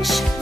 much.